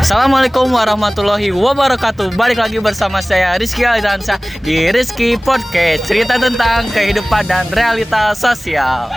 Assalamualaikum warahmatullahi wabarakatuh. Balik lagi bersama saya Rizky Alidansa Di Rizky Podcast Cerita tentang kehidupan dan realitas sosial.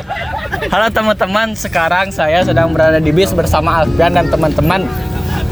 Halo teman-teman Sekarang saya sedang berada di bis bersama Alfian dan teman-teman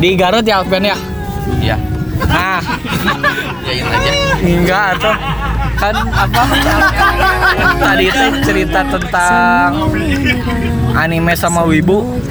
Di Garut ya Alfian ya? Iya, Nah yain aja. Enggak atau kan apa? Tadi itu cerita tentang anime sama wibu.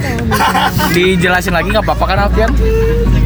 Dijelasin lagi nggak apa-apa kan Alfian?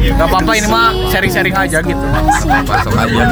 Nggak apa-apa ini mah sharing-sharing aja gitu. Masuk aja.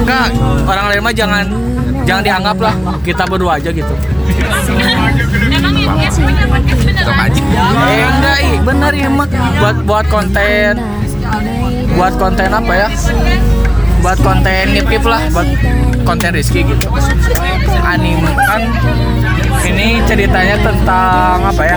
enggak orang lain mah jangan jangan dianggap lah. Kita berdua aja gitu. Aja. eh enggak ih bener ya mah buat buat konten buat konten apa ya? Buat konten ngip lah buat konten Rizky gitu. Anime. Kan ini ceritanya tentang apa ya?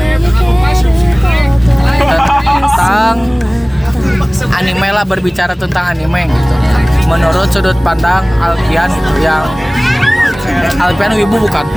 Tentang anime lah berbicara tentang anime gitu. Menurut sudut pandang Alfian gitu yang Alfian wibu bukan?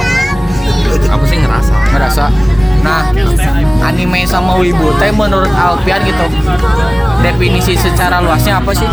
Aku sih ngerasa. ngerasa nah anime sama wibu teh menurut Alfian gitu definisi secara luasnya apa sih?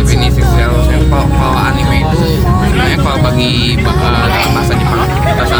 Definisi seharusnya kalau, kalau anime itu sebenarnya kalau bagi eh, bahasa Jepang, bahasa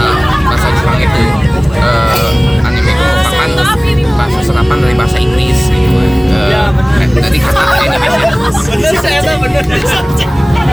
bahasa Jepang itu eh, anime itu merupakan bahasa serapan dari bahasa Inggris gitu. Eh, eh, dari kata animation.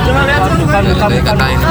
bukan bukan Dari bukan kata ini.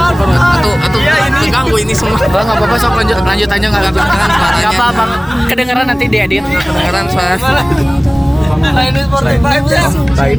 Atau atau terganggu ini semua. Enggak, nggak apa-apa sok lanjut lanjut aja nggak apa-apa Kedengeran suaranya. nggak apa-apa kedengeran nanti diedit Kedengeran suara.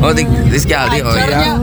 Oh, di Rizky Aldi. Oh iya.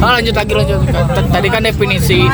Oh lanjut lagi lanjut. Tadi kan definisi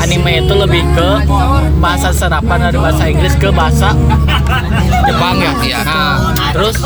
anime itu lebih ke bahasa serapan dari bahasa Inggris ke bahasa Jepang ya. Iya. Nah, terus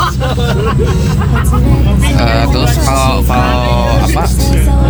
Eh, terus kalau kalau apa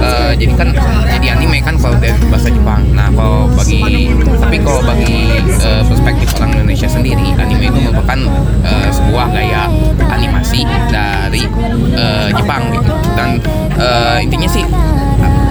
eh, jadi kan jadi anime kan kalau dari bahasa Jepang nah kalau bagi tapi kalau bagi eh, perspektif orang Indonesia sendiri anime itu merupakan eh, sebuah gaya animasi dari eh, Jepang gitu dan eh, intinya sih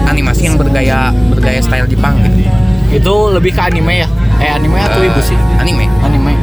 animasi yang bergaya bergaya style Jepang gitu itu lebih ke anime ya. Eh anime atau Eh, ibu sih? anime Anime.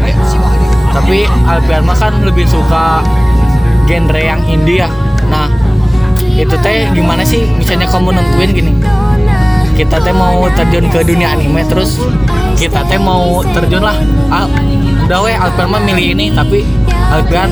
Tapi Alfian mah kan lebih suka genre yang indie ya. Nah, itu teh gimana sih misalnya kamu nentuin gini kita teh mau terjun ke dunia anime terus kita teh mau terjun lah ah, udah weh Alfian mah milih ini tapi Alfian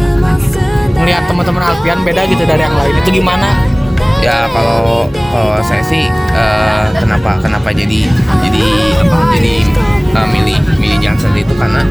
melihat teman-teman Alfian beda gitu dari yang lain itu gimana ya kalau kalau saya sih eh, kenapa kenapa jadi jadi apa jadi eh, milih milih jalan sendiri itu karena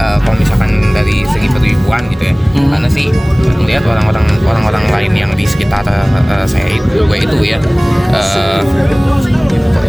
eh, kalau misalkan dari segi peribuan gitu ya Hmm. karena sih melihat orang-orang orang-orang lain yang di sekitar eh, saya itu gue itu ya eh,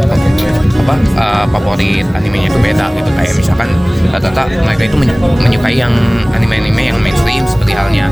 apa eh, favorit animenya itu beda gitu. Kayak misalkan rata-rata mereka itu menyu- menyukai yang anime-anime yang mainstream seperti halnya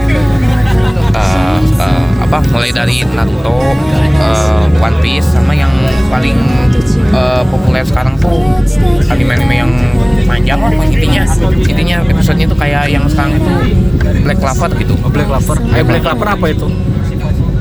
eh, eh, apa mulai dari Naruto, eh, One Piece sama yang paling eh, populer sekarang tuh anime-anime yang panjang lah intinya. Intinya episodenya tuh kayak yang sekarang itu Black Clover gitu. Black Clover. Eh Black Clover apa itu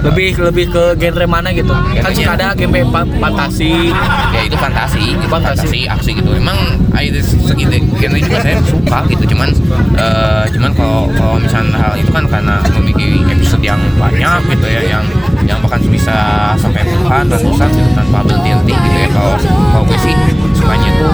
lebih lebih ke genre mana gitu? Kan suka ada fa- fantasi. Ya itu fantasi gitu, Fantasi. fantasi. aksi gitu. Memang ada segi genre juga saya suka gitu. Cuman eh, cuman kalau kalau misalnya hal itu kan karena memiliki episode yang banyak gitu ya yang yang bahkan bisa sampai puluhan ratusan gitu tanpa berhenti gitu ya. Kalau kalau gue sih sukanya itu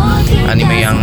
anime yang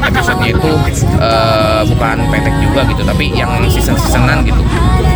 episodenya itu eh, bukan pendek juga gitu tapi yang season seasonan gitu.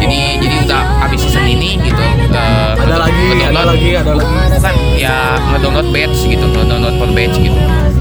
Jadi jadi udah habis season ini gitu eh, ada lagi ada lagi ada lagi. Kan ya ngedownload batch gitu ngedownload per batch gitu.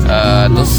Eh, terus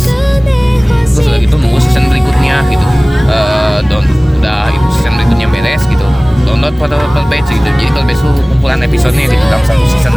terus udah gitu nunggu season berikutnya gitu. Eh, down, udah itu season berikutnya beres gitu. Download per, per batch gitu. Jadi per batch tuh kumpulan episodenya gitu dalam satu season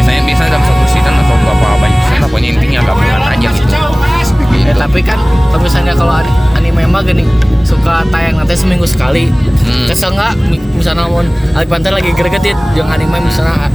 biasanya biasanya dalam satu season atau berapa banyak season pokoknya intinya gabungan aja gitu Ya, tapi kan kalau misalnya kalau ani- anime mah gini suka tayang nanti seminggu sekali. Hmm. kesel nggak? Mi- misalnya mau Alifan teh lagi greget ya yang anime misalnya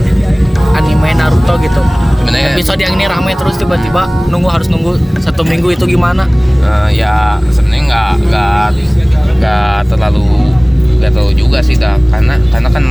anime Naruto gitu. Sebenarnya- episode yang ini rame terus tiba-tiba nunggu harus nunggu satu minggu itu gimana? Eh, ya sebenarnya nggak nggak nggak terlalu nggak terlalu juga sih dah karena karena kan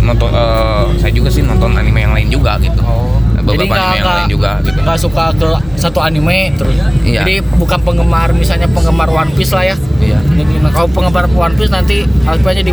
nonton eh, saya juga sih nonton anime yang lain juga gitu. Jadi beberapa nggak anime yang nggak lain juga gitu nggak suka ke satu anime terus. Iya. Jadi bukan penggemar misalnya penggemar One Piece lah ya. iya Jadi, nah, kalau penggemar One Piece nanti aja di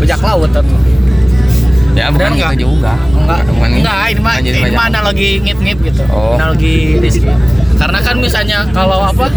bajak laut tuh. ya bukan nggak? gitu juga Enggak, bukan gitu. enggak, ini mah jadi ini mah analogi ngip-ngip gitu. Oh. Analogi Rizky. Karena kan misalnya kalau apa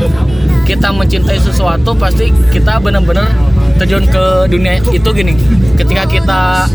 kita mencintai sesuatu pasti kita benar-benar terjun ke dunia itu gini. Ketika kita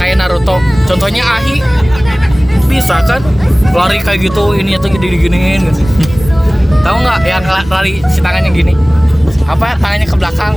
kayak Naruto, contohnya Ahi bisa kan lari kayak gitu ini itu gini-giniin gitu. Tahu nggak yang la- lari si tangannya gini? Apa tangannya ke belakang?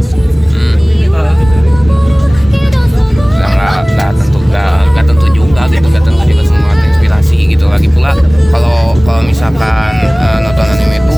Hmm. Eh, nggak nggak nggak tentu nggak nggak tentu juga gitu nggak tentu juga semua terinspirasi gitu lagi pula kalau kalau misalkan eh, nonton anime itu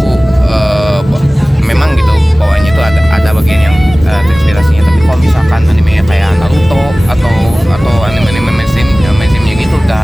ba- memang gitu bawahnya itu ada ada bagian yang eh, terinspirasinya tapi kalau misalkan anime kayak Naruto atau atau anime anime mainstream ya, mainstreamnya gitu udah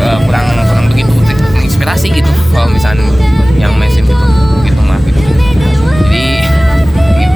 eh, kurang kurang begitu menginspirasi gitu kalau misalkan yang mainstream gitu gitu mah gitu jadi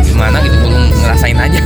gimana gitu belum ngerasain aja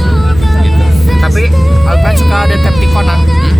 gitu tapi Alpan suka detektif Conan. Hmm?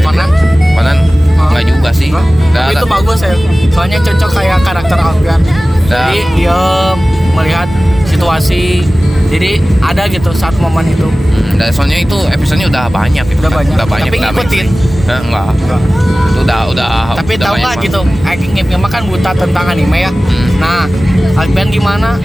Conan Conan nggak juga sih. Tapi itu bagus ya. Soalnya cocok kayak karakter. Dah. Jadi dia melihat situasi. Jadi ada gitu saat momen itu. Hmm, dan soalnya itu episodenya udah banyak gitu. Udah kan. banyak. Udah banyak. Tapi ngikutin? Nah, enggak. Itu udah udah. Tapi udah tahu nggak gitu, mah kan buta tentang anime ya. Hmm. Nah, Alfian gimana?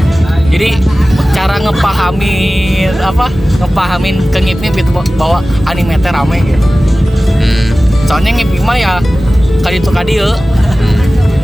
Jadi cara ngepahamin apa? Ngepahamin ke Ngip gitu bahwa anime teh rame gitu. Hmm, Soalnya Ngip mah ya kali itu kadieu.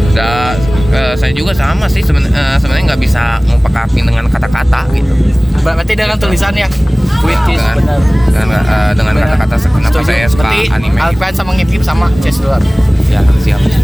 Udah, eh, saya juga sama sih seben- eh, sebenarnya nggak bisa ngungkapin dengan kata-kata gitu. Berarti dengan tulisan ya. Puitis dengan benar. dengan, eh, dengan Benar. kata-kata kenapa Setuju. saya suka Berarti anime gitu. Alfian sama Ngip sama Chess duluan. ya siap ya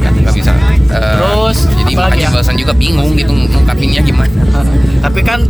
nggak bisa Eh, Terus, jadi makanya ya? barusan juga bingung gitu ngungkapinnya gimana Tapi kan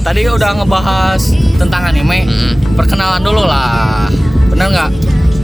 tadi udah ngebahas tentang anime. Mm-mm. Perkenalan dulu lah. Bener nggak?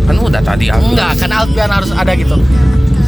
kan udah tadi aku Enggak, kan Alfian harus ada gitu.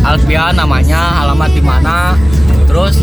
Alfian namanya, alamat di mana, terus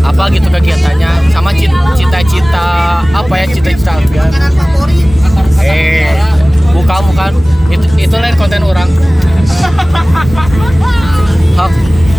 apa gitu kegiatannya, sama cit- cita-cita apa ya cita-cita Alfian? Eh, bukan bukan. Itu itu lain konten orang. Hak,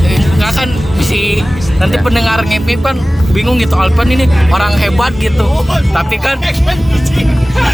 eh, nggak kan si nanti pendengar ngepip kan bingung gitu Alpan ini orang hebat gitu tapi kan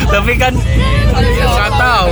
tapi kan nggak tahu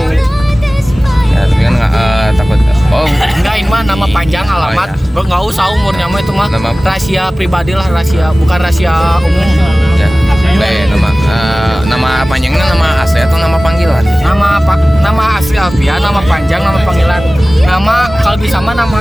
kan nggak eh, takut oh Enggak, ini mah nama panjang alamat. Oh, Nggak usah umurnya mah itu mah Nama- rahasia pribadi lah, rahasia bukan rahasia umum. ya Baik, nama eh, nama panjangnya nama asli atau nama panggilan Nama apa? Nama asli Alfian, nama panjang, nama panggilan. Nama kalau bisa mah nama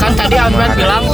kan tadi Alfian bilang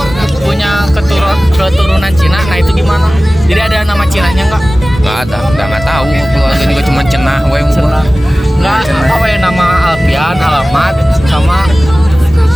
punya keturun keturunan Cina. Nah, itu gimana? Jadi ada nama Cinanya enggak? nggak ada nggak nggak tahu keluarga juga cuma cenah we Enggak apa ya nama Alfian, alamat sama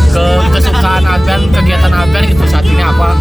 ke kesukaan Alfian, kegiatan Alfian gitu saat ini apa?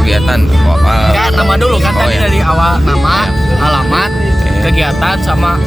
kegiatan oh, eh, Ya nama dulu kan Oh, tadi iya. dari awal nama, alamat, Iya. kegiatan sama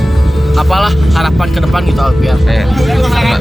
apalah harapan ke depan gitu Alfian. eh, nama,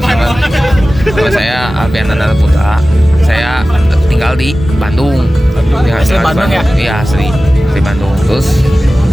nama saya Alfian Nandar Putra saya tinggal di Bandung Tinggal- Asli tinggal di Bandung ya? iya asli di Bandung terus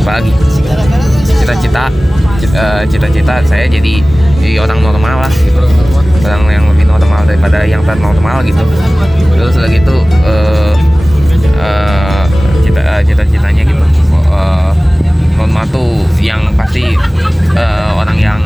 apa lagi cita-cita cit- cita-cita saya jadi jadi orang normal lah gitu. Orang yang lebih normal daripada yang tak normal gitu. Terus udah gitu eh, eh, cita eh, cita-citanya gitu. Eh, normal tuh yang pasti eh, orang yang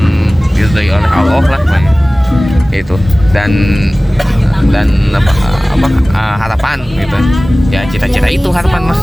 diridhoi oleh Allah lah itu dan dan apa apa eh, harapan gitu ya cita-cita itu harapan mah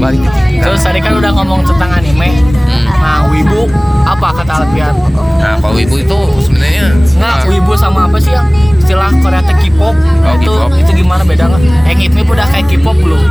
balik Terus tadi kan udah ngomong tentang anime. Hmm. Nah, wibu apa kata Alfian? nah kalau ibu itu sebenarnya Nggak, eh, wibu sama apa sih yang istilah Korea teh K-pop? Oh, itu K-pop. itu gimana beda nggak? Eh, ngip udah kayak K-pop belum?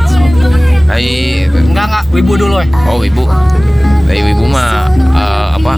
dari Enggak enggak, wibu dulu ya. oh ibu dari ibu mah eh, apa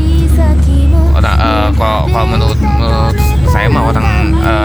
orang eh, kalau kalau menurut, menurut saya mah orang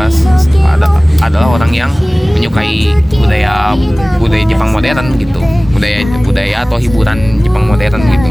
s- ada, adalah orang yang menyukai budaya budaya Jepang modern gitu. Budaya budaya atau hiburan Jepang modern gitu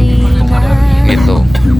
gitu.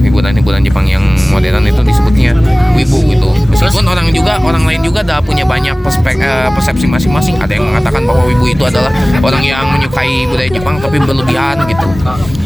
Hiburan-hiburan Jepang yang modern itu disebutnya wibu gitu. Meskipun orang juga orang lain juga ada punya banyak perspek, eh, persepsi masing-masing. Ada yang mengatakan bahwa wibu itu adalah orang yang menyukai budaya Jepang tapi berlebihan gitu.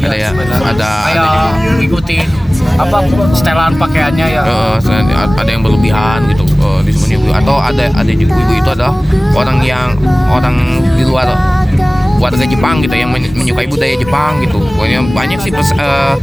Ada ya ada ada Kayak juga ngikuti apa setelan pakaiannya ya. Ada yang berlebihan gitu eh, disebutnya wibu. Atau ada ada juga wibu itu adalah orang yang orang di luar warga Jepang gitu yang men- menyukai budaya Jepang gitu. Pokoknya banyak sih pers- eh,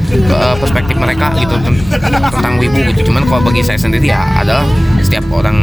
perspektif mereka gitu ten- tentang wibu gitu. Cuman kalau bagi saya sendiri ya adalah setiap orang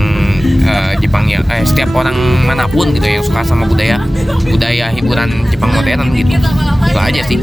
eh, Jepang ya eh setiap orang mana pun gitu yang suka sama budaya budaya hiburan Jepang modern gitu. Itu aja sih.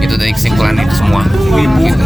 Itu dari kesimpulan itu semua. Wibu. gitu.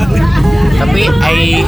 tapi ai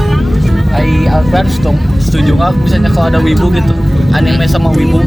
ai Alvan setuju setuju nggak? Misalnya kalau ada wibu gitu anime sama wibu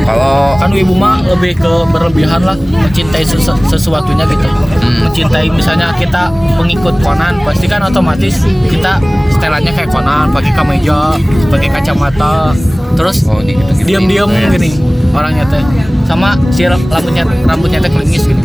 kalau kan wibu mah lebih ke berlebihan lah mencintai sesu- sesuatunya gitu. Hmm. mencintai misalnya kita pengikut Conan pasti kan otomatis kita setelannya kayak Conan pakai kemeja pakai kacamata. Terus oh di gitu, diam-diam gini orangnya teh sama si rambutnya rambutnya teh kelingis gitu.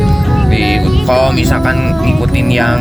Di kalau misalkan ngikutin yang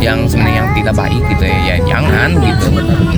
yang sebenarnya yang tidak baik gitu ya, ya jangan gitu.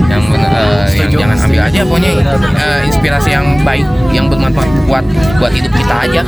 Yang bener- eh, yang jangan ambil aja pokoknya eh, inspirasi yang baik yang bermanfaat buat buat hidup kita aja.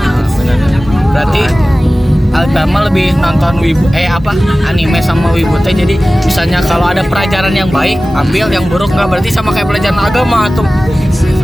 Berarti Alperma lebih nonton wibu eh apa anime sama wibu teh. Jadi misalnya kalau ada pelajaran yang baik ambil yang buruk nggak. Berarti sama kayak pelajaran agama tuh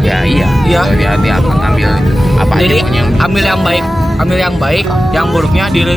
ya iya. Iya. dia dia akan ambil apa jadi aja yang ambil yang baik ambil yang baik yang buruknya diri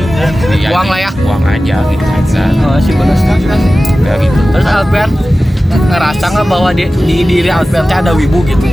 Iya, buang lah ya. Buang aja gitu nah, oh, benar setuju kan ya gitu. Terus Alper ngerasa nggak bahwa di, di diri Alper teh ada wibu gitu?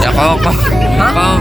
Ya kalau kalau kalau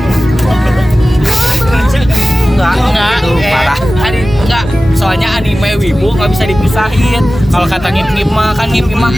Enggak, enggak, Aduh, eh, parah. ani- enggak. Soalnya anime wibu nggak bisa dipisahin. Kalau kata Ngip Ngip mah kan Ngip Ngip mah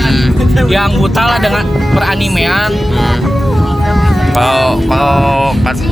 yang buta lah dengan peranimean. Kalau kalau kat-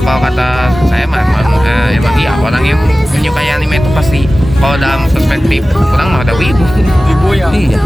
kalau kata saya mah emang, eh, emang iya orang yang menyukai anime itu pasti kalau dalam perspektif orang mah ada wibu Wibu ya. iya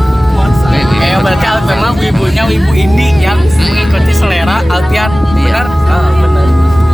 Eh berarti Alpian mah wibunya wibu indie yang mengikuti selera Alpian. Iya. Benar? Ah, benar.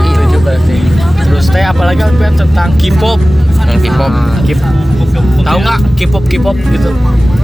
Setuju berarti. Terus teh apalagi Alpian tentang K-pop. yang K-pop Tahu nggak K-pop K-pop gitu?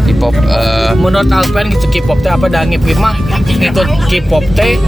K-pop eh, menurut Alpen gitu K-pop teh apa dan ngip mah ikut K-pop teh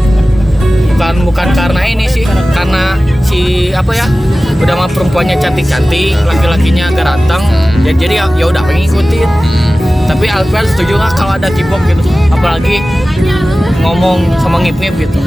bukan bukan karena ini sih karena si apa ya udah mah perempuannya cantik-cantik laki-lakinya agak ganteng Hmm. ya jadi ya ya udah ngikutin hmm, tapi Alpen setuju nggak kalau ada K-pop gitu apalagi ngomong sama ngip-ngip gitu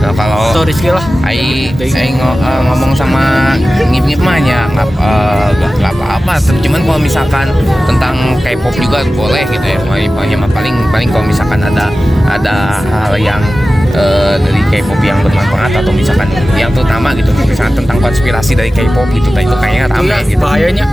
nah, kalau atau Rizky lah Ai, ai ngo- eh, ngomong sama ngip-ngip mah ya nggak eh, nggak apa-apa. Cuman kalau misalkan tentang K-pop juga boleh gitu ya. Ya paling paling kalau misalkan ada ada hal yang eh, dari K-pop yang bermanfaat atau misalkan yang terutama gitu misalkan tentang konspirasi dari K-pop gitu itu kayaknya rame Iya, gitu. bahayanya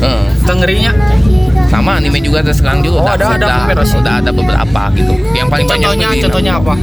Heeh. tengerinya sama anime juga ada sekarang juga Oh, udah, ada- ada udah, ada beberapa gitu. Yang paling banyak contohnya di- contohnya apa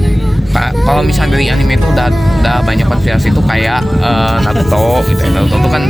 Ka- kalau misalnya dari anime itu udah udah banyak konspirasi itu kayak eh, Naruto gitu ya. Naruto itu kan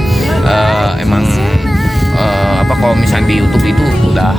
eh, emang eh, apa kalau misalnya di YouTube itu udah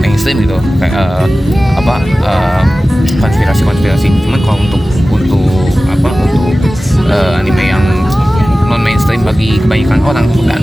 mainstream gitu kayak eh, apa eh, konspirasi-konspirasi. Cuman kalau untuk untuk apa untuk eh, anime yang non mainstream bagi kebanyakan orang dan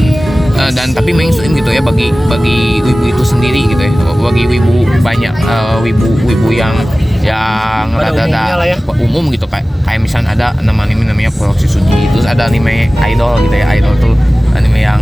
eh, dan tapi mainstream gitu ya bagi bagi wibu itu sendiri gitu ya bagi wibu banyak eh, wibu wibu yang yang rada-rada umumnya lah ya. umum gitu kayak kayak misalnya ada nama anime namanya Proxy Suji terus ada anime idol gitu ya idol tuh anime yang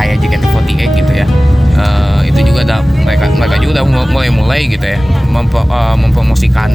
kayak JKT48 gitu ya Eh, itu juga ada mereka mereka juga udah mulai mulai gitu ya mempo- eh, mempromosikan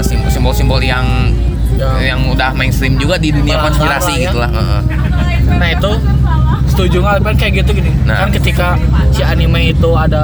sim- simbol-simbol yang Ya. yang udah mainstream juga di dunia konspirasi lah ya. gitu lah heeh. Nah itu setuju nggak Alpen kayak gitu gini Nah. kan ketika si anime itu ada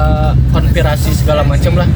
konspirasi segala macam lah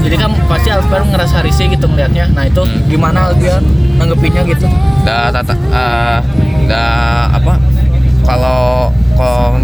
jadi kan pasti Alpen ngerasa risih gitu ngeliatnya nah itu Hmm. gimana Alpian nanggepinnya gitu da tata da apa kalau kalau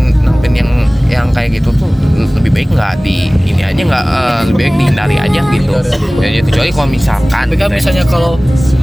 yang yang kayak gitu tuh lebih baik nggak di ini aja nggak eh, lebih baik dihindari aja gitu. Ya, ya, kecuali kalau misalkan tapi kan gitu ya. misalnya kalau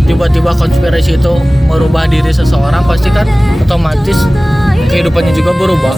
tiba-tiba konspirasi itu merubah diri seseorang pasti kan otomatis kehidupannya juga berubah.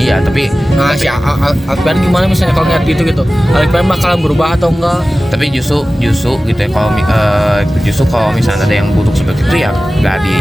Iya tapi nah si Al- Al- Alpian gimana misalnya kalau ngeliat gitu gitu? Alpian bakalan berubah atau enggak? Tapi justru justru gitu ya kalau eh, justru kalau misalnya ada yang buruk seperti itu ya nggak di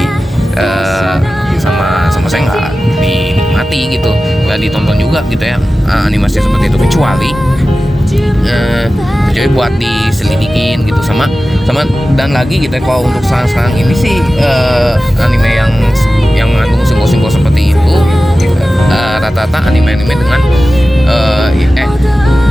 eh, sama sama saya nggak dinikmati gitu nggak ditonton juga gitu ya eh, animasi seperti itu. Kecuali eh, kecuali buat diselidikin gitu sama sama dan lagi gitu ya kalau untuk sekarang sekarang ini sih eh, anime yang yang mengandung simbol-simbol seperti itu eh, rata-rata anime-anime dengan eh, eh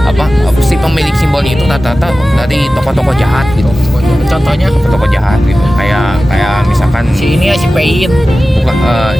apa, apa si pemilik simbolnya itu rata-rata dari tokoh-tokoh jahat gitu. Contohnya? Tokoh-tokoh jahat gitu. Kayak kayak misalkan si ini ya si Pain. Bukan eh,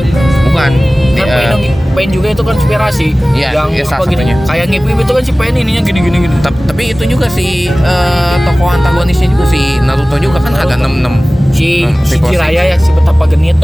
bukan. Kan Pain, Pain juga itu konspirasi. Iya, yang iya, apa gitu. kayak ngip itu kan si Pain ininya gini gini. Gini tap- tapi itu juga si eh, tokoh antagonisnya juga si Naruto juga kan ada 66 si Hmm, si si Kosei. Jiraya ya si betapa genit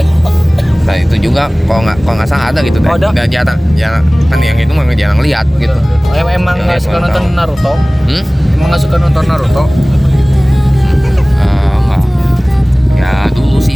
nah itu juga kalau nggak kalau nggak salah ada gitu deh Oh, ada? Dan jarang jarang kan yang itu mah jarang lihat gitu Em- emang nggak suka nonton tahu. Naruto hmm? emang nggak suka nonton Naruto Eh, enggak ya dulu sih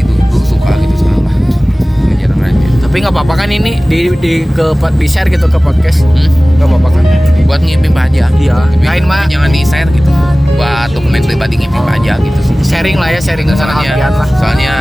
tapi nggak apa-apa kan ini di di ke di share gitu ke podcast. Hmm? nggak apa-apa kan? Buat ngipip aja Iya. Lain mah- jangan di share gitu. Buat dokumen pribadi ngipip aja gitu sih. Sharing lah ya sharing soalnya lah. soalnya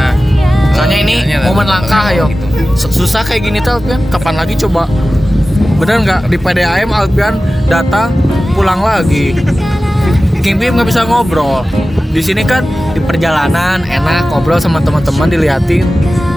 soalnya eh, ini momen langka ayo gitu. Su- susah kayak gini tuh Alfian. Kapan lagi coba? Bener nggak? Di PDAM Alfian datang pulang lagi. Kim Bim nggak bisa ngobrol. Di sini kan di perjalanan enak ngobrol sama teman-teman diliatin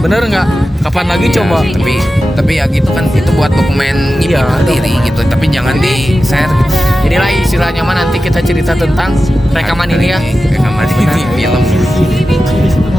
bener nggak? Kapan lagi Iya, coba? tapi tapi ya gitu kan itu buat dokumen Iya, sendiri gitu tapi jangan di share gitu. Jadilah istilahnya mah nanti kita cerita tentang rekaman ini ya. Rekaman ini film.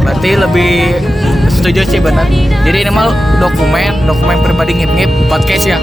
Berarti lebih setuju sih benar jadi ini mah dokumen dokumen pribadi ngip-ngip podcast ya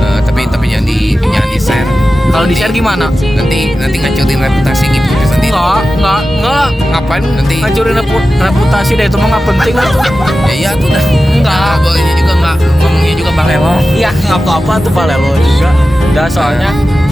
Eh, tapi tapi jangan di jangan di share kalau di share gimana nanti nanti ngancurin reputasi ngipip sendiri Enggak, enggak, enggak lah. Ngapain Nanti- ngancurin repu- reputasi deh itu mah nggak penting lah tuh. ya iya tuh dah Enggak. ngobrolnya juga nggak ngomongnya juga balelo Iya, nggak apa-apa tuh balelo juga. Dah soalnya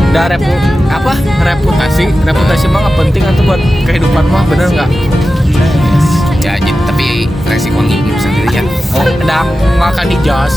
dah repu apa reputasi reputasi mah nggak penting itu buat kehidupan mah bener nggak? ya jadi tapi resiko ngipip sendiri ya Oh, dah nggak akan dijudge.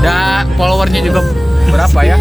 Dah followernya juga berapa ya?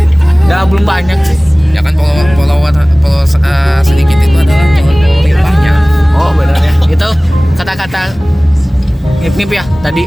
Dah belum banyak sih. ya kan follower follower follower eh, sedikit itu adalah jangan follower banyak Oh bener ya. Itu kata-kata ngip-ngip ya tadi.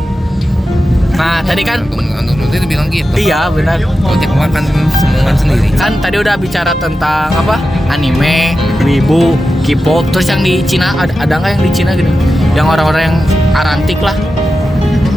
Nah tadi kan menurut itu bilang gitu iya benar. ojek makan semuanya sendiri kan tadi udah bicara tentang apa anime, wibu, K-pop, terus yang di Cina ada ada nggak yang di Cina gini? Yang orang-orang yang arantik lah.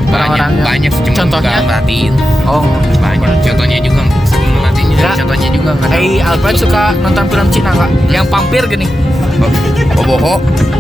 Banyak banyak sih, cuma contohnya? nggak merhatiin Oh, banyak contohnya juga sering merhatiin Ya. contohnya juga nggak. Hey, Alfred suka nonton film Cina nggak? Yang pampir gini. Oh, boho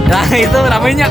Nah itu ramenya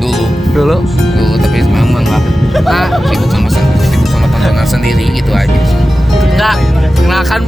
dulu dulu. dulu tapi mah nggak Nah sibuk sama sibuk sama tontonan sendiri gitu aja nggak, nah kan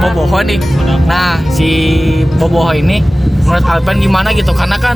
Boboho nih. Nah si Boboho ini menurut Alpen gimana gitu? Karena kan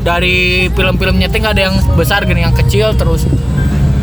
dari film-filmnya teh nggak ada yang besar gini, yang kecil terus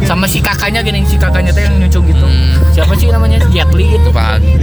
sama si kakaknya gini, si kakaknya teh yang nyucung gitu. Hmm. Siapa sih namanya? Jet Li udah pagi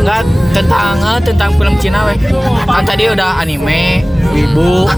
Nggak tentang eh, tentang film Cina weh. Kan tadi udah anime, wibu,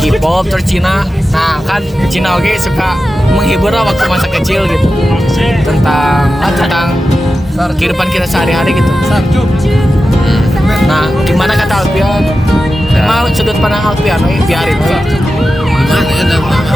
K-pop, terus Cina. Nah kan Cina oke suka menghibur lah waktu masa kecil gitu. Tentang ah, tentang kehidupan kita sehari-hari gitu. Nah gimana kata Alfian? Emang sudut pandang Alfian, weh, biarin gimana ya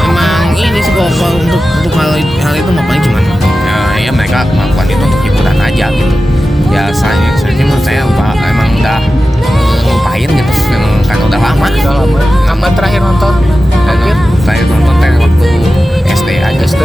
emang ini sih kalau untuk untuk hal, hal itu paling cuman ya, ya mereka melakukan itu untuk hiburan aja gitu. Ya saya saya mah saya emang udah lupain gitu. Memang kan udah lama. Udah lama. Kapan terakhir nonton? Terakhir saya nonton waktu SD aja. SD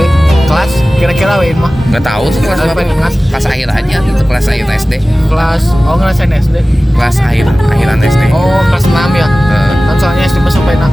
kira-kira weh mah nggak tahu sih kelas berapa ingat. kelas. Akhir aja gitu kelas akhir SD kelas oh ngerasain SD kelas akhir akhiran SD oh kelas 6 ya? Eh, kan soalnya SD mah sampai nak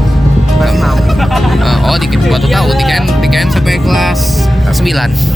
kelas 6 eh, oh dikit baru tahu dikain dikain sampai kelas 9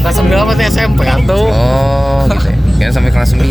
kelas 9 berarti SMP atuh oh gitu ya. Dikain sampai kelas 9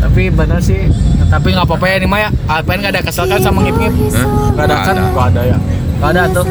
tapi bener sih. Tapi nggak apa-apa ya ini mah ya. Alpen nggak ada kesel kan sama ngip-ngip? Nggak ada kan? nggak ada ya nggak ada tuh.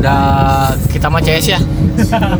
Udah kita mah CS ya?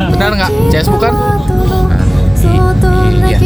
Benar nggak? CS bukan? Iya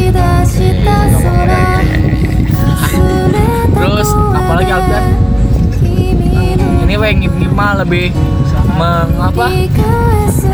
terus apalagi Alpen ini weh ngip-ngip mah lebih mengapa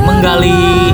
menggali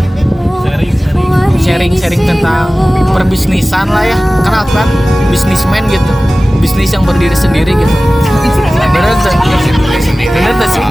sharing-sharing tentang perbisnisan lah ya. Karena kan bisnismen gitu. Bisnis yang berdiri sendiri gitu. Bener tuh bener tuh sih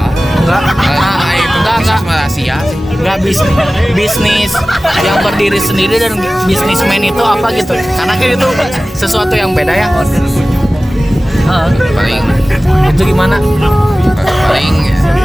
enggak. Nah, enggak enggak rahasia enggak bisnis bisnis yang berdiri sendiri dan bisnismen itu apa gitu. Karena kan itu sesuatu yang beda ya. Paling itu gimana? Paling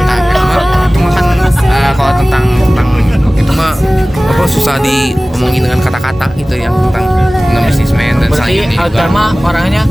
nah, itu mah itu kan eh, kalau tentang tentang itu mah apa susah diomongin dengan kata-kata gitu yang tentang tentang bisnismen dan berarti mah orangnya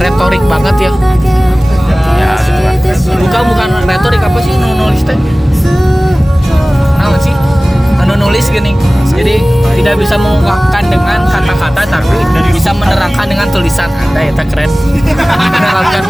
retorik banget ya ya bukan bukan retorik apa sih? Nu nulis teh. Nah, sih? Anu nulis gini. Jadi tidak bisa mengungkapkan dengan kata-kata tapi bisa menerangkan dengan tulisan. Anda ya keren. Menerangkan.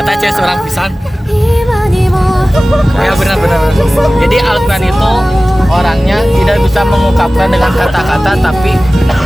Kata cewek seorang pisan. Ya benar benar benar. jadi Alfian itu orangnya tidak bisa mengungkapkan dengan kata-kata tapi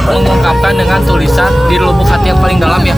mengungkapkan dengan tulisan di lubuk hati yang paling dalam ya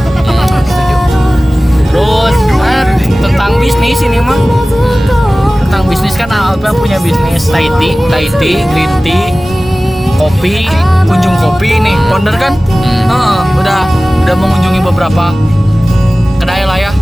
terus nah, tentang bisnis ini mah tentang bisnis kan Alfian punya bisnis Thai tea, Thai tea, green tea, kopi, kunjung kopi nih, founder kan? Heeh, udah udah mengunjungi beberapa kedai lah ya.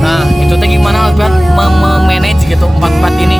Nah, itu teh gimana Alfian mem- manage gitu empat-empat ini?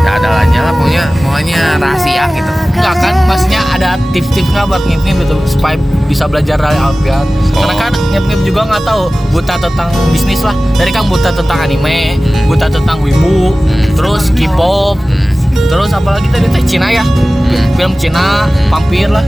Gak ada lah pokoknya pokoknya rahasia gitu Enggak kan? Maksudnya ada tips-tips nggak buat ngip-ngip gitu supaya bisa belajar dari Alfian? Karena Oh. kan ngip-ngip juga nggak tahu buta tentang bisnis lah. Dari kan buta tentang anime, Hmm. buta tentang wibu, Hmm. terus K-pop, Hmm. terus apalagi tadi teh Cina ya, Hmm. film Cina, vampir lah.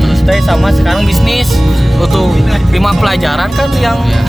Terus teh sama sekarang bisnis. Untuk lima pelajaran kan yang Iya.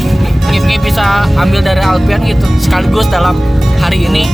ngip-ngip bisa ambil dari Alfian gitu sekaligus dalam hari ini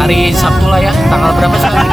hari Sabtu lah ya tanggal berapa sekarang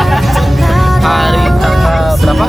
hari tanggal berapa?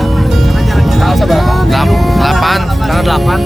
Tanggal seberapa Lap- Delapan. Tanggal 8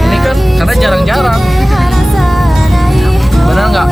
ini kan karena jarang-jarang. Benar nggak?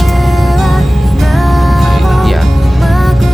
Iya.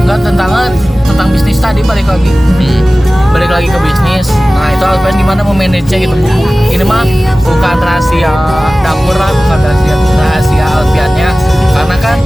Nggak tentang tentang bisnis tadi balik lagi. Hmm. balik lagi ke bisnis. Nah itu Alfian gimana memanage gitu? Ini mah bukan rahasia dapur lah bukan rahasia rahasia Alfiannya karena kan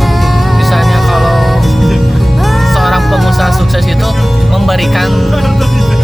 pengusaha sukses itu memberikan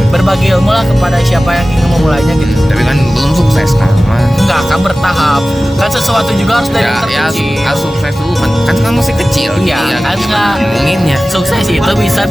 berbagi ilmu lah kepada siapa yang ingin memulainya gitu. Tapi kan belum sukses kan mah. nggak akan bertahap. Kan sesuatu juga harus dari Ya, ya terkecil. harus sukses dulu kan kan kan masih kecil. Iya, ya kan gimana nggak- ngomonginnya sukses itu bisa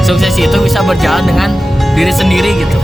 sukses itu bisa berjalan dengan diri sendiri gitu.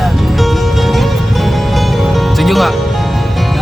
Setuju nggak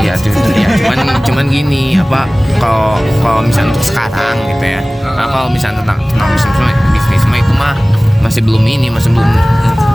ya, cu- ya cuman cuman gini apa kalau kalau misalnya untuk sekarang gitu ya. Nah, kalau misalnya tentang tentang bisnis bisnis mah itu mah masih belum ini masih belum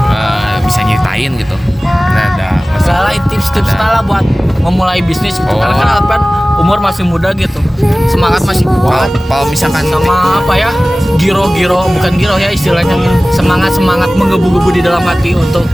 eh, bisa nyeritain gitu. Karena ada masih Salah tips-tips ada- lah buat memulai bisnis gitu. Oh. karena kan Alpan umur masih muda gitu. Semangat masih kuat. Kalau misalkan sama apa ya? Giro-giro bukan giro ya istilahnya. Semangat semangat menggebu-gebu di dalam hati untuk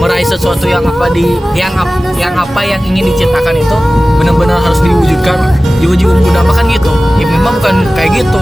meraih sesuatu yang apa di yang yang apa yang ingin diciptakan itu benar-benar harus diwujudkan jiwa-jiwa muda mah kan gitu. Ya memang bukan kayak gitu.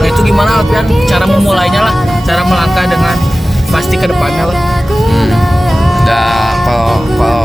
Nah itu gimana Alfian? Cara memulainya lah. Cara melangkah dengan pasti ke depannya lah. Hmm, udah kalau kalau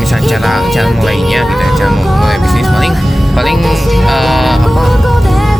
misalnya cara cara mulainya gitu ya cara mu- mulai bisnis. Paling paling eh, apa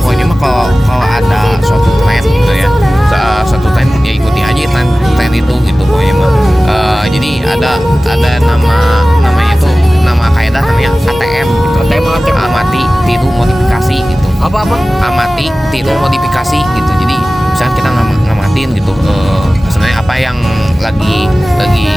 pokoknya mah kalau kalau ada suatu tren gitu ya sa- suatu tren ya ikuti aja tren tren itu gitu pokoknya mah. Eh, jadi ada ada nama namanya itu nama kaidah namanya ATM gitu. ATM amati tiru modifikasi gitu. Apa-apa amati tiru modifikasi gitu. Jadi misalnya kita ngam- ngamatin gitu eh, sebenarnya apa yang lagi lagi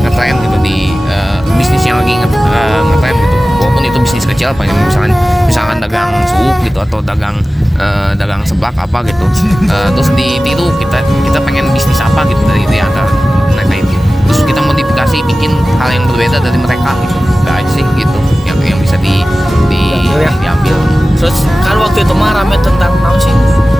ngetren gitu di eh, bisnis yang lagi nge- eh, ngetren gitu walaupun itu bisnis kecil apa yang misalkan misalkan dagang sup gitu atau dagang eh, dagang seblak apa gitu Eh, terus ditiru kita kita pengen bisnis apa gitu dari di antara mereka itu terus kita modifikasi bikin hal yang berbeda dari mereka gitu udah aja sih gitu yang yang bisa di di Diambil ya. diambil Terus kan waktu itu mah rame tentang naon sih?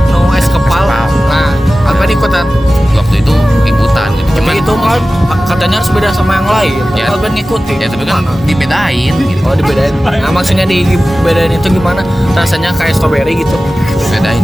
No es kepal. Nah, apa ikutan? waktu itu ikutan gitu Cuma itu kan katanya harus beda sama yang lain. Ya. Alban ngikutin. ya tapi kan Gimana? dibedain gitu Oh dibedain. Nah maksudnya dibedain itu gimana? Rasanya kayak strawberry gitu. dibedain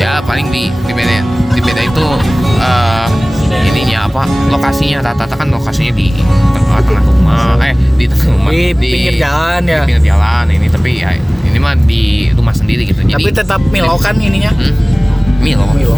ya paling di dibeda dibeda itu eh, ininya apa lokasinya rata-rata kan lokasinya di tengah-tengah rumah eh di tengah rumah Di pinggir jalan di ya. pinggir jalan ini tapi ya ini mah di rumah sendiri gitu jadi Tapi tetap Milo kan ininya. Hmm? Milo. Milo.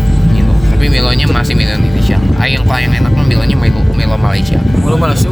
Milo. Tapi Milonya masih Milo Indonesia. Ah yang kalau yang enak Milonya Milo Milo Malaysia. Milo Malaysia.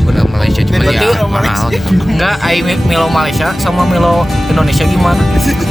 Milo Malaysia cuma ya mahal gitu. Enggak, ai Milo Malaysia sama Milo Indonesia gimana?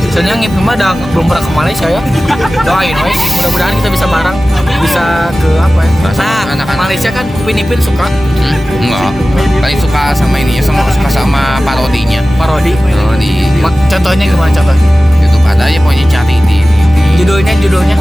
Soalnya ngip mah dah belum pernah ke Malaysia ya. Doain we, mudah-mudahan kita bisa bareng bisa ke apa ya? Nah, sama Nah, anak-anak. Malaysia kan Upin Ipin suka Hmm? Enggak. Paling suka sama ininya sama suka sama parodinya. parodi. Oh, di Ma- Contohnya gimana contoh? YouTube ada aja pokoknya cari di, di, di Judulnya judulnya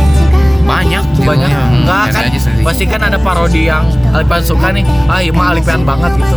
banyak banyak. judulnya. Hmm, enggak cari kan aja sendiri. pasti kan ada parodi yang Alpian suka nih. Ah iya mah Alpian banget gitu.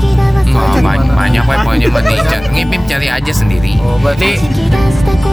Oh, banyak, banyak weh, pokoknya mah di ngipip cari aja sendiri. Oh berarti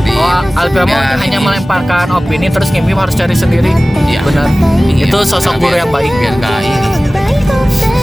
di oh Alpian mau biar hanya melemparkan opini terus ngimpi harus cari sendiri. Iya. benar. Iya. itu sosok guru yang baik. Biar nggak ini.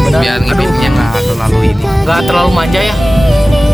Benar. Biar aduh ngipipnya nggak terlalu ini. Nggak terlalu manja ya?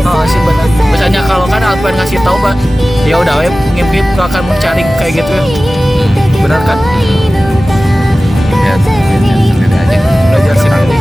Oh sih benar. Misalnya kalau kan Alpian ngasih tahu pak ya udah web ngimpi akan mencari kayak gitu ya benar kan cari sendiri aja Belajar sendiri.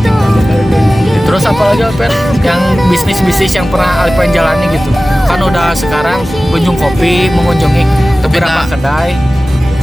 Ngipip. Terus apa lagi Alpen? Yang bisnis-bisnis yang pernah Alpen jalani gitu Kan udah sekarang kunjung kopi, mengunjungi beberapa nah. kedai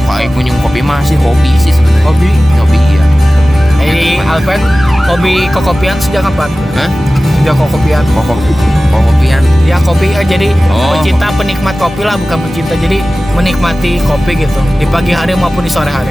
Kayak kunjung kopi mah sih hobi sih sebenarnya Hobi? hobi ya Ini Alpen, hobi kokopian sejak kapan? Hah? Sejak kokopian Kok kok kopian. Ya kopi, eh, jadi Oh. pecinta penikmat kopi lah bukan pecinta. Jadi menikmati kopi gitu Di pagi hari maupun di sore hari.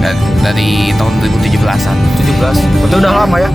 Dari, dari tahun 2017-an 17 Itu udah lama ya?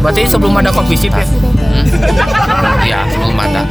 Berarti sebelum ada kopi sip ya? Hmm? ya sebelum ada.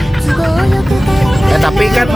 Ya tapi kan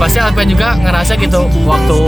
pasti Alpen juga ngerasa gitu waktu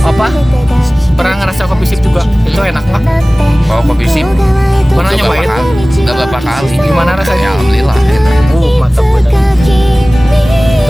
apa? Pernah ngerasa kopi sip juga? Itu enak nggak kalau kopi sip Pernah nyobain? udah berapa kali. Gimana ya rasanya alhamdulillah enak. Uh mantap bener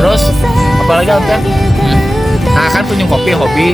terus apalagi Alpen Hmm? nah kan punya kopi hobi.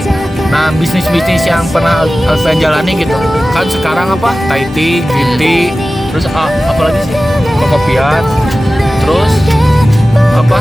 Nah bisnis bisnis yang pernah Al- Alpen jalani gitu. Kan sekarang apa? Thai tea, green tea. Terus ah, apalagi sih? Kokopian terus apa?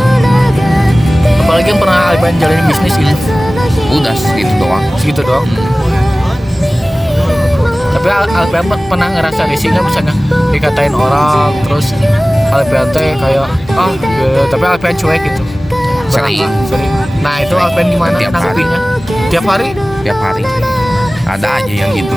Apalagi yang pernah Alpen jalani bisnis gitu udah segitu doang. Segitu doang? Tapi Al Alpian per- pernah ngerasa risih nggak misalnya dikatain orang terus Alpian teh kayak ah ya, tapi Alpian cuek gitu. Sering. Sering nah itu Alpian gimana? Tiap hari. nanggepinnya tiap hari? Tiap hari. Ada aja yang gitu.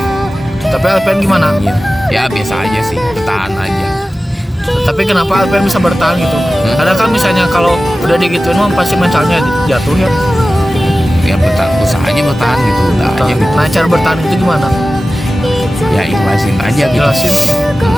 Tapi Alpian gimana? Ya biasa aja sih bertahan aja. Tapi kenapa Alpian bisa bertahan gitu? Kadang kan misalnya kalau udah digituin mah pasti mentalnya jatuh ya bertahan usaha aja bertahan gitu udah aja gitu. Nah cara bertahan itu gimana? Ya ikhlasin aja gitu. Jelasin.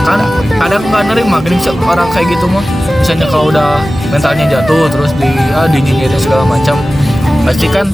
Kan kadang nggak nerima gini orang kayak gitu mah misalnya kalau udah mentalnya jatuh terus di ah, dinyinyirin segala macam pasti kan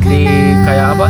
di kayak apa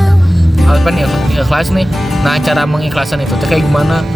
Alpen ya ikhlas nih. Nah cara mengikhlaskan itu tuh kayak gimana?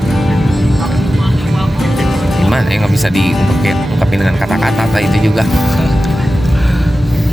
Gimana ya nggak bisa diungkapin ungkapin dengan kata-kata itu juga.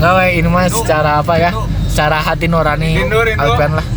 Nggak ini mah secara apa ya secara hati nurani Alpen lah.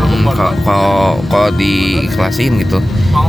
Hmm, kalau kalau kalau diikhlasin gitu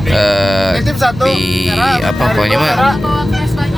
eh di apa pokoknya mah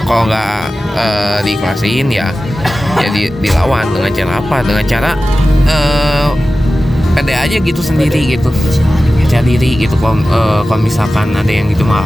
kalau nggak eh, ya ya di, dilawan dengan cara apa? Dengan cara eh pede aja gitu sendiri gitu. Percaya diri gitu kalau eh, kalau misalkan ada yang gitu mah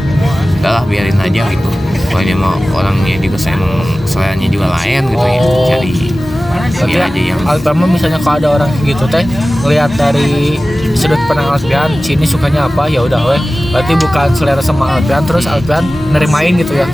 udahlah biarin aja gitu pokoknya mau orangnya juga saya emang seleranya juga lain gitu ya. Oh. jadi Berarti dia aja yang Alpen mah misalnya kalau ada orang gitu teh ngelihat dari sudut pandang Alpian sini sukanya apa? Ya udah weh. Berarti bukan selera sama Alpian terus Alpian nerimain gitu ya?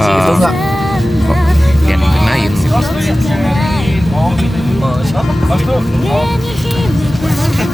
Eh, itu enggak dia ngenain gitu.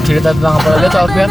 Cerita tentang apa lagi tuh Alpian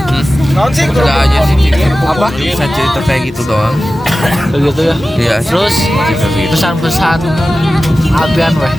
Udah aja sih cerita. Apa? Bisa cerita kayak gitu doang. begitu ya Iya. terus pesan-pesan Alpian weh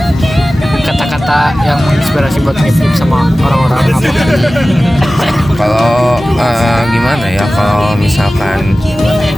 kata-kata yang menginspirasi buat ngip sama orang-orang apa Kalau eh, gimana ya? Kalau misalkan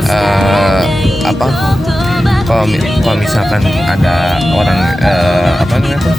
eh, apa? Kalau kalau misalkan ada orang eh, apa namanya tuh?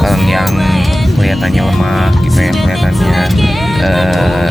Orang yang kelihatannya lemah gitu ya, kelihatannya eh,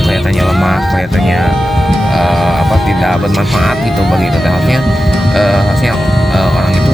kelihatannya lemah, kelihatannya eh, apa tidak bermanfaat gitu bagi kita. Harusnya eh, harusnya eh, orang itu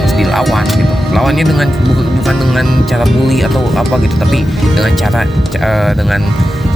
harus dilawan gitu. Lawannya dengan bu- bukan dengan cara bully atau apa gitu tapi dengan cara ca- eh, dengan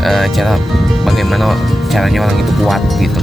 eh, cara bagaimana caranya orang itu kuat gitu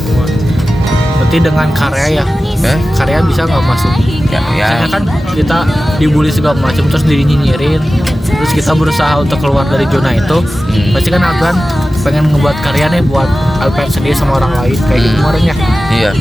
berarti dengan karya ya? Eh? karya bisa nggak masuk? Ya ya Misalnya kan kita dibully segala macam terus dinyinyirin terus kita berusaha untuk keluar dari zona itu. Hmm. pasti kan Alpen pengen ngebuat karya nih buat Alpen sendiri sama orang lain kayak gitu Hmm. kemarin ya? Iya.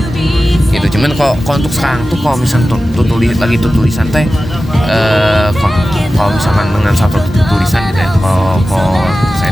Gitu cuman kalau kalau untuk sekarang tuh kalau misalnya tuh, tuh tulis lagi tuh tulisan teh eh kalau kalau misalkan dengan satu tulisan gitu ya kalau kalau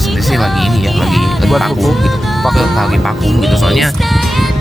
sendiri sih lagi ini ya lagi lagi Buat vakum buku. gitu pakai lagi vakum gitu soalnya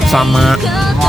selama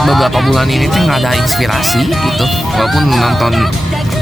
beberapa bulan ini tuh nggak ada inspirasi gitu walaupun nonton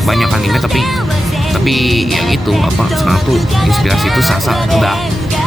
banyak anime tapi tapi ya gitu apa sekarang tuh inspirasi itu sasa udah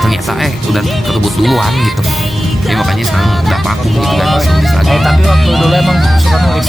ternyata eh udah kerebut duluan gitu ya makanya sekarang udah vakum gitu kan lagi Eh tapi waktu dulu emang suka nulis.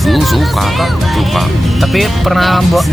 Dulu suka suka Tapi pernah buat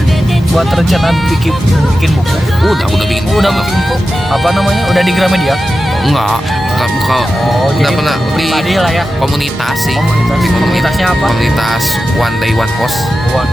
buat rencana bikin bikin buku. udah udah bikin Udah bikin buku. Apa namanya? Udah di Gramedia? enggak enggak kalau Oh, udah jadi pernah di lah ya. komunitas sih Komunitas. Komunitasnya apa? komunitas one day one post One.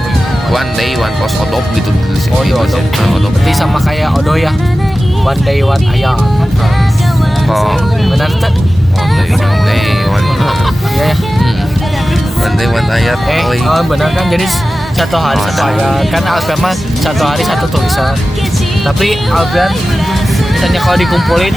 one day one post odop gitu tulisnya Oh, iya, Gitu, Odop. eh, odop Berarti sama kayak Odo ya. One day one ayam. oh Benar tuh? one day one day one Iya ya. Hmm. Day one ayat Eh, oh, benar kan? Jadi satu hari Oh, satu ayat. Kan mah satu hari satu tulisan. Tapi Alfian misalnya kalau dikumpulin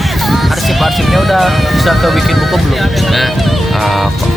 arsip-arsipnya udah bisa ke bikin buku belum? Nah, eh, kok-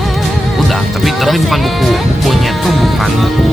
udah tapi tapi bukan buku bukunya tuh bukan buku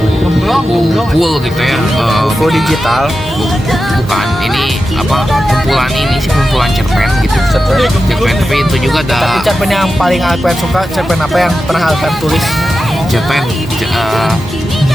buku full gitu ya Eh, Buku digital. bu- bukan ini apa kumpulan ini sih kumpulan cerpen gitu Cerpen. cerpen tapi itu juga ada Tapi cerpen yang paling Alfian suka cerpen apa yang pernah Alfian tulis? Cerpen ce- eh,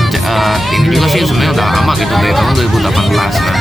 ce- eh, ini juga sih sebenarnya udah lama gitu dari tahun 2018 nah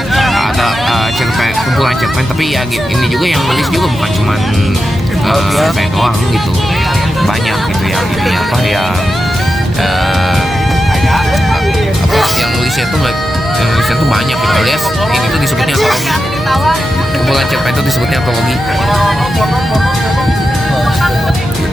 ada eh, cerpen kumpulan cerpen tapi ya gitu, ini juga yang nulis juga bukan cuman Oh, uh, iya. doang gitu. Banyak gitu yang ini apa yang eh, apa yang nulisnya nggak yang nulisnya tuh banyak gitu. Alias ini tuh disebutnya antologi kumpulan cerpen itu disebutnya antologi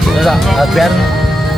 Terus Alfian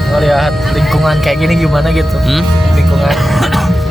ngelihat lingkungan kayak gini gimana gitu? hmm? Lingkungan,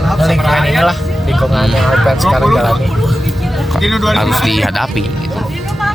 nah, lingkungan inilah lingkungan yang Alfian sekarang jalani. harus dihadapi gitu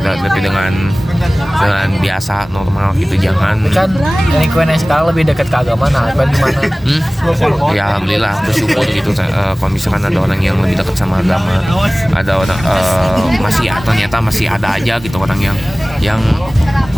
Dan- tapi dengan dengan biasa normal gitu jangan kan lingkungan yang sekarang lebih dekat ke agama, nah Alfian gimana? Hmm? Ya alhamdulillah bersyukur gitu eh, kalau misalkan ada orang yang lebih dekat sama agama, ada orang eh, masih ya ternyata masih ada aja gitu orang yang yang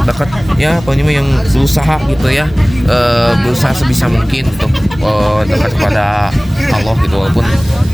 dekat ya namanya yang berusaha gitu ya. Eh, berusaha sebisa mungkin untuk eh, dekat kepada Allah gitu walaupun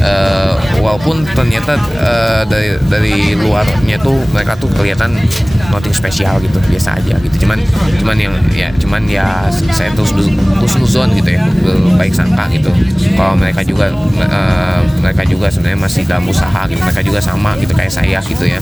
eh, walaupun ternyata eh, dari dari luarnya tuh mereka tuh kelihatan nothing spesial gitu biasa aja gitu. Cuman cuman yang ya cuman ya saya tuh husnuzon gitu ya baik sangka gitu. Kalau mereka juga eh, mereka juga sebenarnya masih dalam usaha gitu mereka juga sama gitu kayak saya gitu ya.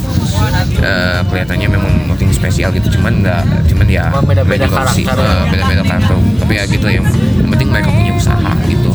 Eh, kelihatannya memang nothing spesial gitu cuman nggak cuman ya beda-beda karakter. eh, beda-beda karakter. Tapi ya gitu ya yang penting mereka punya usaha gitu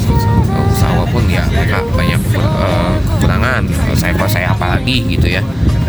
walaupun ya mereka banyak eh, kekurangan saya kalau saya apalagi gitu ya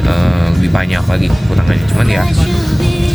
eh, lebih banyak lagi kekurangannya. Cuman ya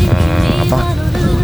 eh, apa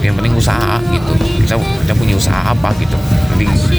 yang penting usaha gitu. Kita kita punya usaha apa gitu.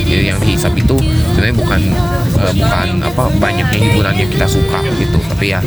Ya, yang dihisap itu sebenarnya bukan eh, bukan apa banyaknya hiburan yang kita suka gitu. Tapi ya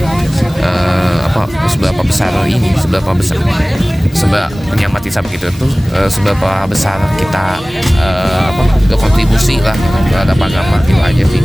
eh, apa seberapa besar ini seberapa besar seberapa penyamat hisap gitu tuh eh, seberapa besar kita eh, apa berkontribusi lah terhadap agama gitu aja sih.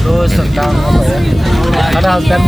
Terus tentang apa ya? Karena Alfian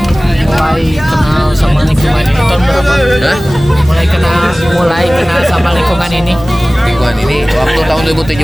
mulai kenal sama lingkungan ini tahun berapa? Hah? Mulai kenal, mulai kenal sama lingkungan ini. lingkungan ini waktu tahun 2017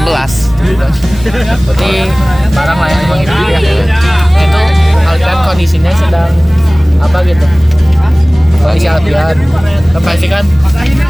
Berarti barang lah ya emang itu ya. Itu Alfian kondisinya sedang apa gitu? Kondisi Alfian, kan pasti kan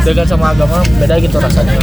dekat sama agama beda gitu rasanya.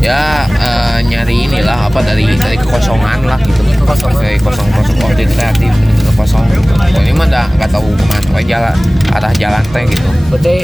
Ya eh, nyari inilah apa dari dari kekosongan lah gitu. Kekosongan. dari kosong kosong waktu itu teh hati bener-bener kosong. Gitu ini mah dah nggak tahu ke mana jalan arah jalan teh gitu. Berarti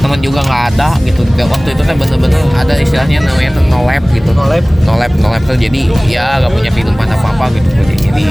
teman juga nggak ada gitu. Waktu itu teh bener-bener ada istilahnya namanya tuh no lab gitu. No lab, no lab no lab tuh jadi ya nggak punya kehidupan apa apa gitu. Jadi di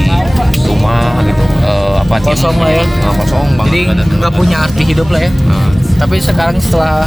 rumah gitu. Eh, apa Kosong lah ya. Eh, kosong banget jadi nggak punya arti hidup lah ya. Eh, tapi sekarang setelah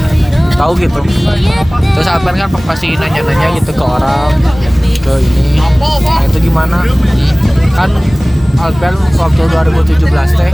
tahu gitu terus Alpen kan pasti nanya-nanya gitu ke orang ke ini. Nah itu gimana? Kan Alpen waktu 2017 teh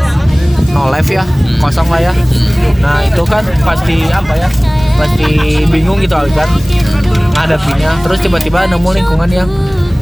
no live ya kosong lah ya. Nah itu kan pasti apa ya pasti bingung gitu Alpen ngadapinya terus tiba-tiba nemu lingkungan yang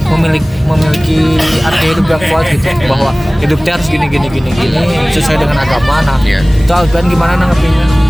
memiliki memiliki arti hidup yang kuat gitu bahwa hidupnya harus gini gini gini gini sesuai dengan agama. Nah Iya. itu Alpen gimana nanggepinnya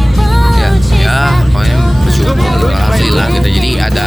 ya pokoknya bersyukur alhamdulillah gitu. Jadi ada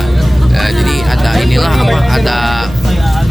uh, jadi ada inilah apa ada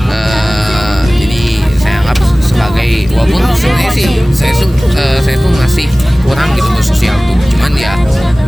uh, jadi saya anggap sebagai walaupun sebenarnya sih saya tuh eh, saya tuh masih kurang gitu ke sosial tuh. Cuman ya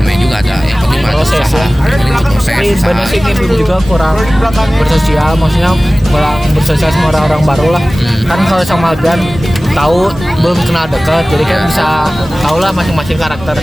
memang juga ada yang penting ada ya. usaha yang penting proses usaha. Ini juga kurang bersosial maksudnya kurang bersosial sama orang-orang baru lah. Hmm. kan kalau sama Gan tahu belum kenal dekat jadi kan yeah. bisa tahulah masing-masing karakter.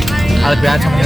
Albian sama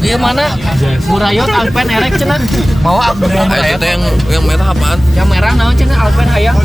Iya mana? Burayot Alpen Erek cenah. Mau aku mau Burayot. yang yang merah apaan? Yang merah naon cenah Alpen hayang.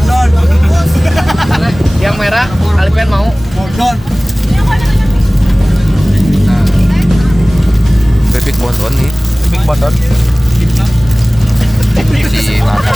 Yang merah Alpen mau. Bebek bonton nih. Big Bondon. Si Lata.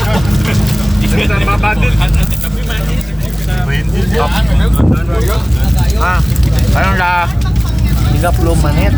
Ah, udah 30 menit.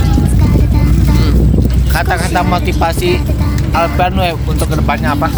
Kata-kata motivasi Alpen we untuk ke depannya apa?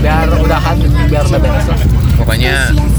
Biar udahan, biar udah beres lah. Pokoknya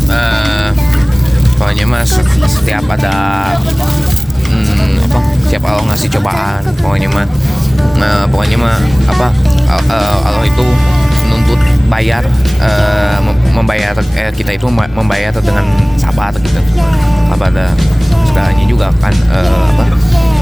eh pokoknya mas setiap ada hmm, apa setiap Allah ngasih cobaan pokoknya mah nah, pokoknya mah apa eh, Allah itu menuntut bayar eh, mem- membayar eh, kita itu mem- membayar dengan sabar gitu. Pada segalanya juga kan eh, apa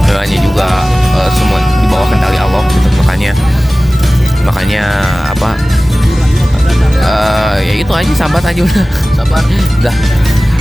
segalanya juga eh, semua di bawah kendali Allah gitu. Makanya makanya apa eh, ya itu aja sabar aja udah. Sabar. Udah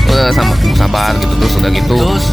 udah sama sabar gitu terus udah gitu. Terus?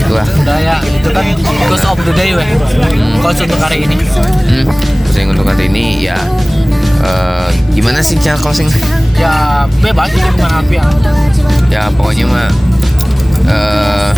Itulah. Udah ya, itu kan close of the day weh. Close untuk hari ini. hmm. terus yang untuk kali ini ya eh, gimana sih cara closing? Ya bebas itu gimana ya. ya pokoknya mah eh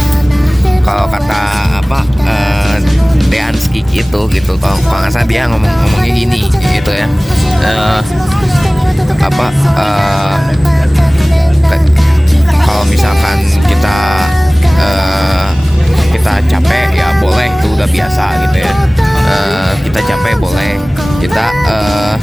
kalau kata apa eh Dean Skik itu gitu. Kalau kalau nggak salah dia ngomong ngomongnya gini gitu ya. Eh, apa ke- kalau misalkan kita eh, kita capek ya boleh itu udah biasa gitu ya Eh, kita capek boleh kita eh,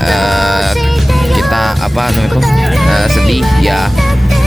eh, kita apa namanya itu eh, sedih ya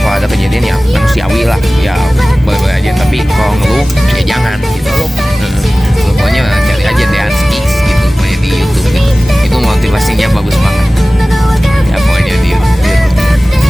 kalau ada kejadian ya manusiawi lah ya boleh boleh aja tapi kalau ngeluh ya jangan gitu Heeh. pokoknya cari aja dance kicks gitu pokoknya di YouTube gitu. itu motivasinya bagus banget ya pokoknya di YouTube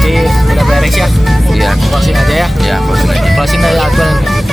Jadi udah beres ya. ya Closing aja ya. ya closing aja Closing dari Alpen.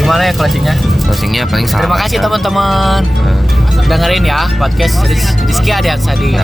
Gimana ya closingnya? closingnya paling salah. Terima kasih teman-teman. Eh, dengerin ya podcast Riz- Rizky Adiansadi.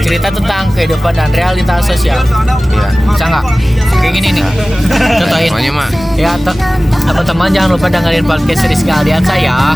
Cerita tentang kehidupan dan realitas sosial. Ya. Bisa nggak? Kayak gini nih. Contohin. Pokoknya mah. Ya te- teman-teman jangan lupa dengerin podcast Rizky Adiansa ya.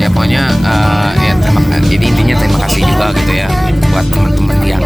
Ya pokoknya eh, ya terima, jadi intinya terima kasih juga gitu ya buat teman-teman yang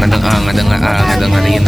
ngedeng, eh, ngedenger, eh, ngedengerin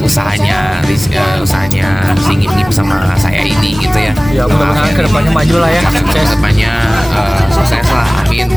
usahanya eh, usahanya si Ngip Ngip sama saya ini gitu ya. Ya mudah-mudahan Maaf ke depannya maju lah ya. sukses. ke depannya eh, sukses lah amin.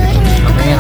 Amin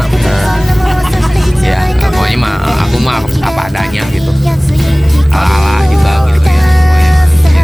Eh, ya eh, pokoknya mah aku mah apa adanya gitu. Ala-ala juga gitu ya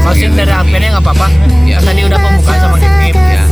closing dari Alpiannya nggak apa-apa. Ya. Tadi udah pembukaan sama Ngip Ngip ya.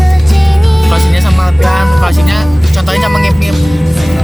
Closingnya sama Alpian closingnya contohin sama Ngip Ngip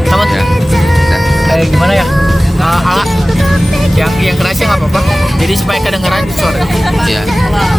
teman ya. Eh gimana ya Ah, ala yang yang kerasnya nggak apa-apa. Jadi supaya kedengeran suara ya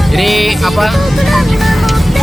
Jadi apa?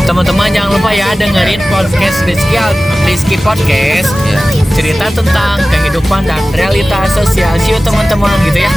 Teman-teman jangan lupa ya dengerin podcast Rizky Rizky Podcast. Ya cerita tentang kehidupan dan realitas sosial. You teman-teman gitu ya.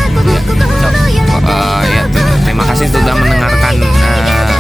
So, Eh, ya ter- terima kasih sudah mendengarkan eh,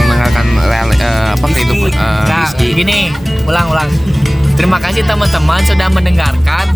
mendengarkan real, eh, apa kehidupan eh, nah, Rizky. gini, ulang-ulang. Terima kasih teman-teman sudah mendengarkan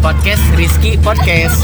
podcast Rizky Podcast.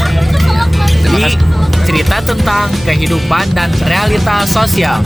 Terima Di kasih. cerita tentang kehidupan dan realitas sosial.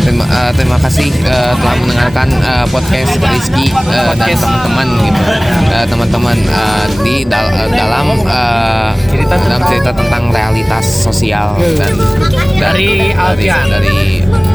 Terima, eh, terima kasih eh, telah mendengarkan eh, podcast Rizky dan Podcast. teman-teman gitu. Eh, teman-teman eh, di dal- eh, dalam eh, Cerita dalam tentang- cerita tentang realitas sosial dan, dan Dari Alpian. dari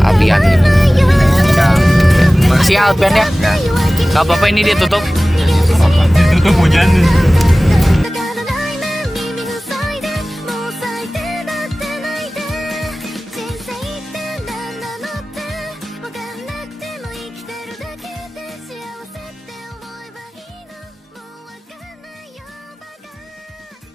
Alpian gitu. Makasih ya Alpian ya. Ya. Gak apa-apa ini ditutup. Tutup hujan.